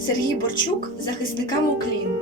Сергій Борчук захисникам уклін.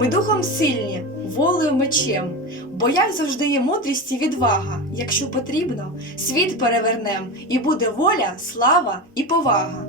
Ми духом сильні, волею мечем, бо як завжди є мудрість і відвага. Якщо потрібно, світ перевернем, і буде воля, слава і повага.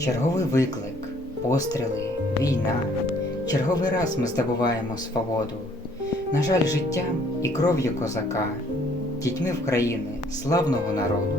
Черговий виклик, постріли, війна. Черговий раз ми здобуваємо свободу. На жаль, життям і кров'ю козака, дітьми України, славного народу.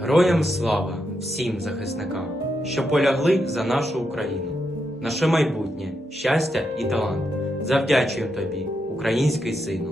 Героям слава всім захисникам, що полягли за нашу Україну, наше майбутнє, щастя і талант. Завдячуємо тобі, український сину.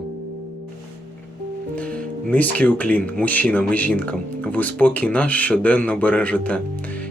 Низький уклін мужчинам і жінкам, ви спокій наш щоденно бережете.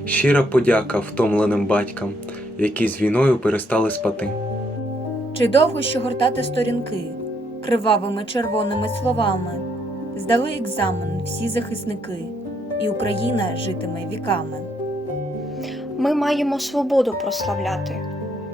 Щира подяка втомленим батькам, які з війною перестали спати. Чи довго ще гортати сторінки кривавими червоними словами? Здали екзамен всі захисники, і Україна житиме віками. Ми маємо свободу прославляти,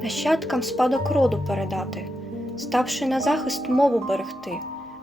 нащадкам спадок роду передати, ставши на захист мову берегти,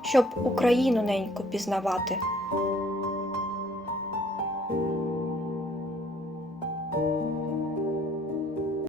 щоб Україну неньку пізнавати.